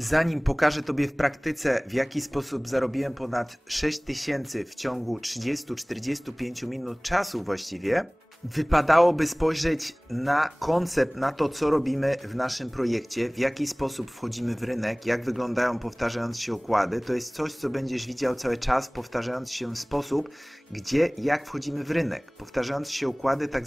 zanim pokażę Tobie w praktyce, w jaki sposób zarobiłem ponad 6 tysięcy w ciągu 30-45 minut czasu właściwie, wypadałoby spojrzeć na koncept, na to, co robimy w naszym projekcie, w jaki sposób wchodzimy w rynek, jak wyglądają powtarzające się układy. To jest coś, co będziesz widział cały czas, powtarzając się sposób, gdzie, jak wchodzimy w rynek. Powtarzające się układy, tak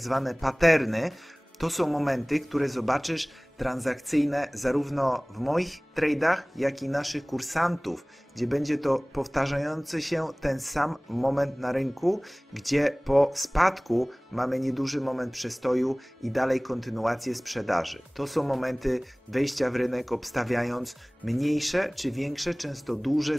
zwane paterny, to są momenty, które zobaczysz transakcyjne zarówno w moich tradach, jak i naszych kursantów, gdzie będzie to powtarzający się ten sam moment na rynku, gdzie po spadku mamy nieduży moment przestoju i dalej kontynuację sprzedaży. To są momenty wejścia w rynek, obstawiając mniejsze czy większe, często duże,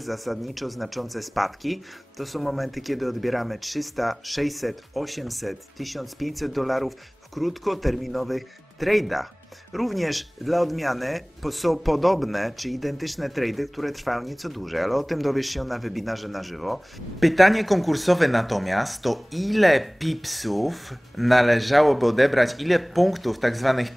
zasadniczo znaczące spadki. To są momenty, kiedy odbieramy 300, 600, 800, 1500 dolarów w krótkoterminowych tradach. Również dla odmiany są podobne czy identyczne trady, które trwają nieco dłużej, ale o tym dowiesz się na webinarze na żywo. Pytanie konkursowe natomiast to ile pipsów należałoby odebrać, ile punktów tak zwanych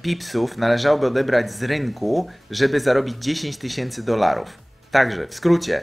pipsów należałoby odebrać z rynku, żeby zarobić 10 tysięcy dolarów. Także w skrócie,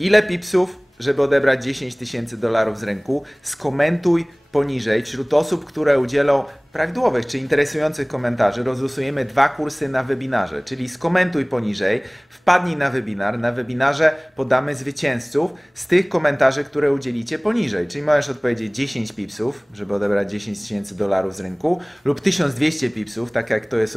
ile pipsów, żeby odebrać 10 tysięcy dolarów z rynku? Skomentuj poniżej wśród osób, które udzielą prawidłowych czy interesujących komentarzy rozlosujemy dwa kursy na webinarze, czyli skomentuj poniżej, wpadnij na webinar, na webinarze podamy zwycięzców z tych komentarzy, które udzielicie poniżej, czyli możesz odpowiedzieć 10 pipsów, żeby odebrać 10 tysięcy dolarów z rynku lub 1200 pipsów, tak jak to jest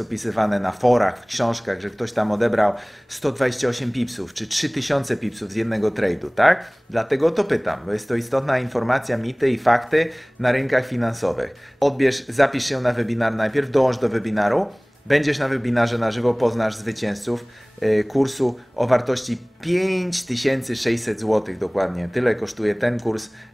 opisywane na forach, w książkach, że ktoś tam odebrał 128 pipsów czy 3000 pipsów z jednego trade'u, tak? Dlatego to pytam, bo jest to istotna informacja, mity i fakty na rynkach finansowych. Odbierz, zapisz się na webinar najpierw, dołącz do webinaru. Będziesz na webinarze na żywo, poznasz zwycięzców y, kursu o wartości 5600 zł dokładnie. Tyle kosztuje ten kurs,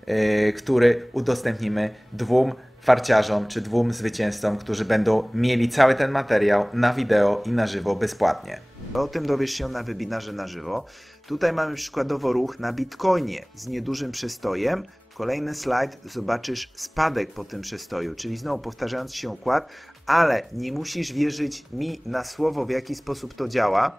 y, który udostępnimy dwóm farciarzom czy dwóm zwycięzcom, którzy będą mieli cały ten materiał na wideo i na żywo bezpłatnie. O tym dowiesz się na webinarze na żywo. Tutaj mamy przykładowo ruch na Bitcoinie z niedużym przystojem, Kolejny slajd, zobaczysz spadek po tym przestoju, czyli znowu powtarzający się układ, ale nie musisz wierzyć mi na słowo, w jaki sposób to działa.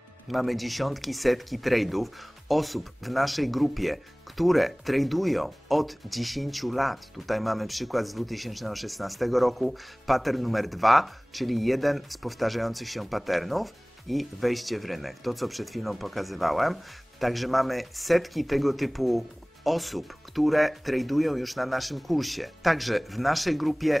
Mamy dziesiątki, setki trade'ów, osób w naszej grupie, które tradują od 10 lat. Tutaj mamy przykład z 2016 roku, pattern numer 2, czyli jeden z powtarzających się patternów i wejście w rynek. To, co przed chwilą pokazywałem. Także mamy setki tego typu osób, które tradują już na naszym kursie. Także w naszej grupie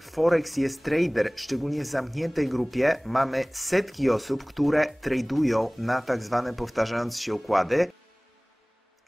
Forex jest Trader, szczególnie w zamkniętej grupie, mamy setki osób, które tradują na tak zwane powtarzające się układy.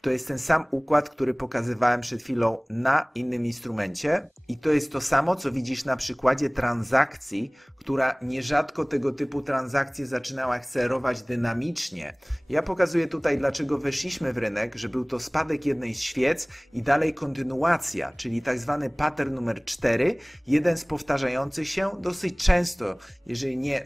To jest ten sam układ, który pokazywałem przed chwilą na innym instrumencie. I to jest to samo, co widzisz na przykładzie transakcji, która nierzadko tego typu transakcje zaczynała akcelerować dynamicznie. Ja pokazuję tutaj, dlaczego weszliśmy w rynek, że był to spadek jednej z świec i dalej kontynuacja, czyli tak zwany pattern numer 4, jeden z powtarzających się dosyć często, jeżeli nie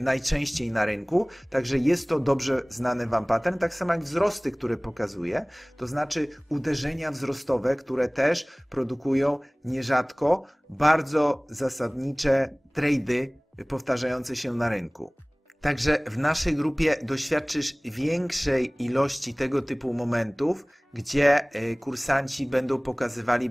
najczęściej na rynku, także jest to dobrze znany Wam pattern, tak samo jak wzrosty, które pokazuje, to znaczy uderzenia wzrostowe, które też produkują nierzadko bardzo zasadnicze trady powtarzające się na rynku. Także w naszej grupie doświadczysz większej ilości tego typu momentów, gdzie e, kursanci będą pokazywali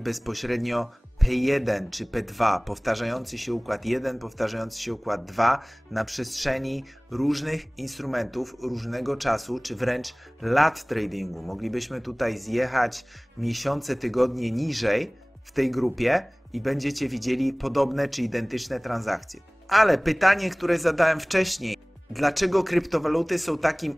bezpośrednio P1 czy P2, powtarzający się układ 1, powtarzający się układ 2 na przestrzeni różnych instrumentów, różnego czasu, czy wręcz lat tradingu. Moglibyśmy tutaj zjechać miesiące, tygodnie niżej w tej grupie i będziecie widzieli podobne czy identyczne transakcje. Ale pytanie, które zadałem wcześniej, dlaczego kryptowaluty są takim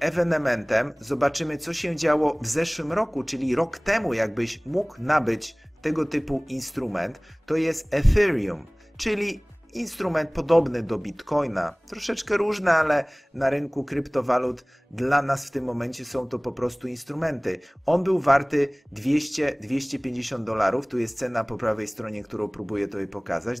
ewenementem? Zobaczymy, co się działo w zeszłym roku, czyli rok temu, jakbyś mógł nabyć tego typu instrument. To jest Ethereum, czyli instrument podobny do Bitcoina, troszeczkę różny, ale na rynku kryptowalut dla nas w tym momencie są to po prostu instrumenty. On był warty 200-250 dolarów, tu jest cena po prawej stronie, którą próbuję tutaj pokazać.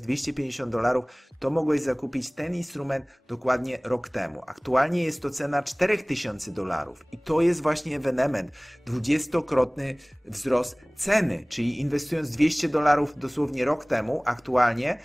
250 dolarów to mogłeś zakupić ten instrument dokładnie rok temu. Aktualnie jest to cena 4000 dolarów i to jest właśnie ewenement, 20-krotny wzrost ceny, czyli inwestując 200 dolarów dosłownie rok temu, aktualnie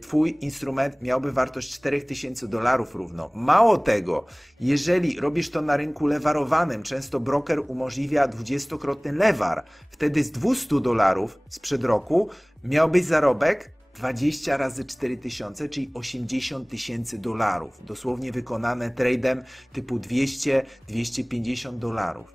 Twój instrument miałby wartość 4000 dolarów równo. Mało tego, jeżeli robisz to na rynku lewarowanym, często broker umożliwia 20-krotny lewar. Wtedy z 200 dolarów sprzed roku miałbyś zarobek 20 razy 4000, czyli 80 tysięcy dolarów. Dosłownie wykonane tradem typu 200-250 dolarów.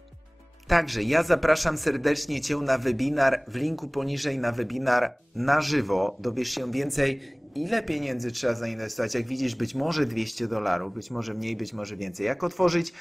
Także ja zapraszam serdecznie Cię na webinar w linku poniżej na webinar na żywo. Dowiesz się więcej, ile pieniędzy trzeba zainwestować. Jak widzisz, być może 200 dolarów, być może mniej, być może więcej. Jak otworzyć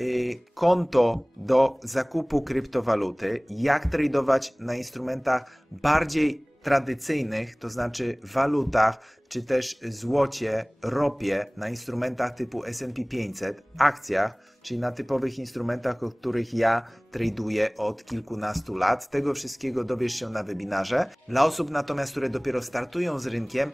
y, konto do zakupu kryptowaluty, jak tradować na instrumentach bardziej tradycyjnych, to znaczy walutach, czy też złocie, ropie, na instrumentach typu S&P 500, akcjach, czyli na typowych instrumentach, o których ja traduję od kilkunastu lat. Tego wszystkiego dowiesz się na webinarze. Dla osób natomiast, które dopiero startują z rynkiem,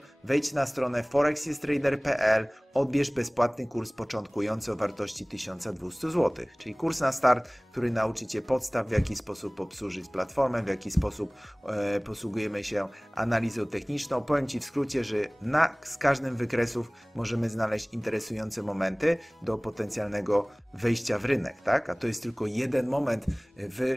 wejdź na stronę forexyestrader.pl, odbierz bezpłatny kurs początkujący o wartości 1200 zł, czyli kurs na start, który nauczy Cię podstaw, w jaki sposób obsłużyć platformę, w jaki sposób e, posługujemy się analizą techniczną. Powiem Ci w skrócie, że na, z każdym wykresów możemy znaleźć interesujące momenty do potencjalnego wejścia w rynek, tak? A to jest tylko jeden moment w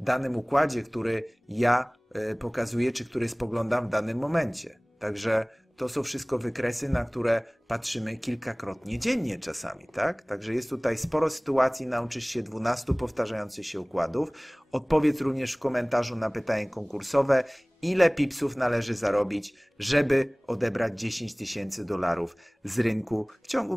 danym układzie, który ja e, pokazuję, czy który spoglądam w danym momencie. Także to są wszystko wykresy, na które patrzymy kilkakrotnie dziennie czasami, tak? Także jest tutaj sporo sytuacji, nauczysz się 12 powtarzających się układów. Odpowiedz również w komentarzu na pytanie konkursowe, ile pipsów należy zarobić, żeby odebrać 10 tysięcy dolarów z rynku w ciągu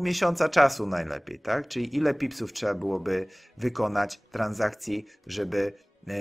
miesiąca czasu najlepiej, tak? Czyli ile pipsów trzeba byłoby wykonać transakcji, żeby e,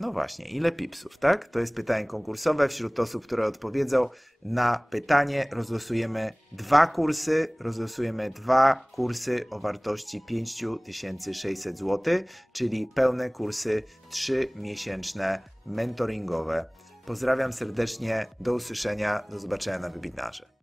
no właśnie, ile pipsów, tak? To jest pytanie konkursowe. Wśród osób, które odpowiedzą na pytanie, rozlosujemy dwa kursy. Rozlosujemy dwa kursy o wartości 5600 zł, czyli pełne kursy 3-miesięczne mentoringowe Pozdrawiam serdecznie, do usłyszenia, do zobaczenia na webinarze.